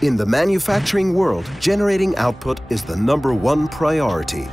In the manufacturing world, generating output is the number one priority.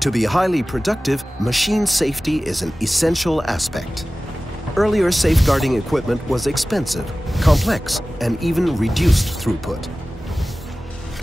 To be highly productive, machine safety is an essential aspect. Earlier safeguarding equipment was expensive, complex, and even reduced throughput.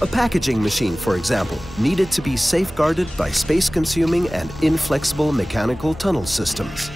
A packaging machine, for example, needed to be safeguarded by space-consuming and inflexible mechanical tunnel systems.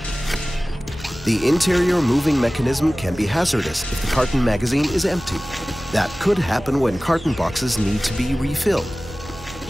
The interior moving mechanism can be hazardous if the carton magazine is empty. That could happen when carton boxes need to be refilled.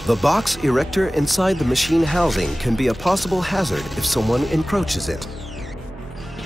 The box erector inside the machine housing can be a possible hazard if someone encroaches it.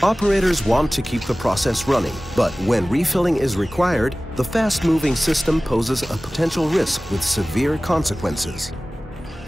Operators want to keep the process running, but when refilling is required, the fast-moving system poses a potential risk with severe consequences.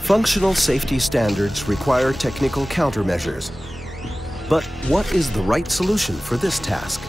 Functional safety standards require technical countermeasures, but what is the right solution for this task?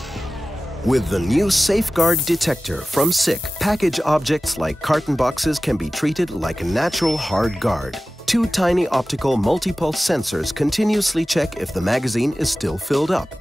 With the new Safeguard detector from SICK, package objects like carton boxes can be treated like a natural hard guard. Two tiny optical MultiPulse sensors continuously check if the magazine is still filled up.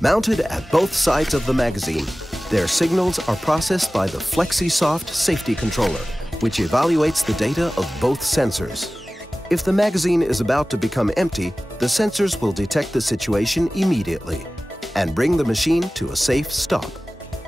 Mounted at both sides of the magazine, their signals are processed by the Flexi Soft safety controller, which evaluates the data of both sensors. If the magazine is about to become empty, the sensors will detect the situation immediately and bring the machine to a safe stop.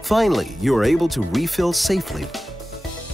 Finally, you are able to refill safely,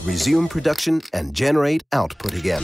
resume production and generate output again.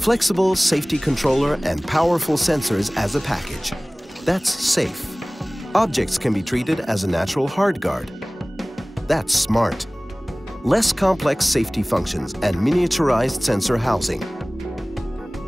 Flexible safety controller and powerful sensors as a package. That's safe. Objects can be treated as a natural hard guard. That's smart less complex safety functions, and miniaturized sensor housing.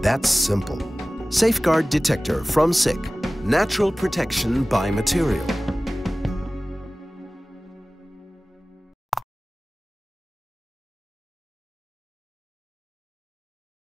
That's simple. Safeguard Detector from SICK. Natural protection by material.